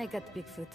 I got Bigfoot.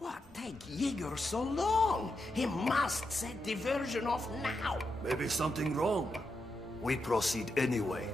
What take Yegor so long? He must set diversion off now. Maybe something wrong. We proceed anyway.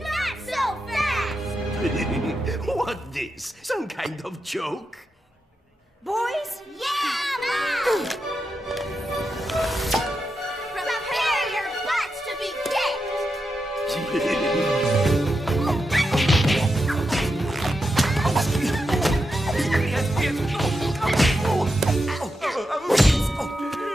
Not so fast! what this? Some kind of joke? Boys? Yeah, Mom! Prepare your butts to be kicked!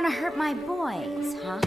Gonna hurt my boys, huh?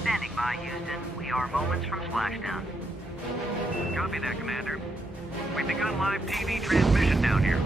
Standing by, Houston. We are moments from splashdown. Copy that, Commander. We've begun live TV transmission down here.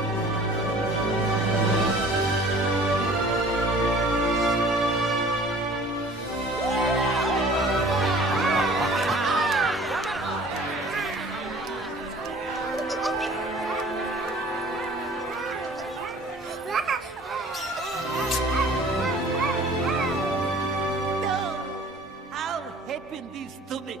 This to me?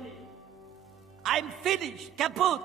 I'm finished, kaput!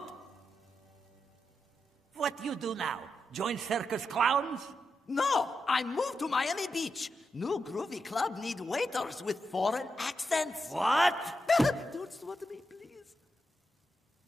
What you do now? Join circus clowns? No, I moved to Miami Beach. New groovy club need waiters with foreign accents. What? Don't swat me, please.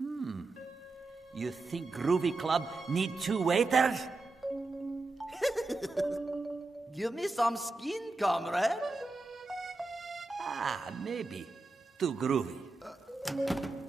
Hmm. You think Groovy Club need two waiters? Give me some skin, comrade. Ah, maybe. Too groovy.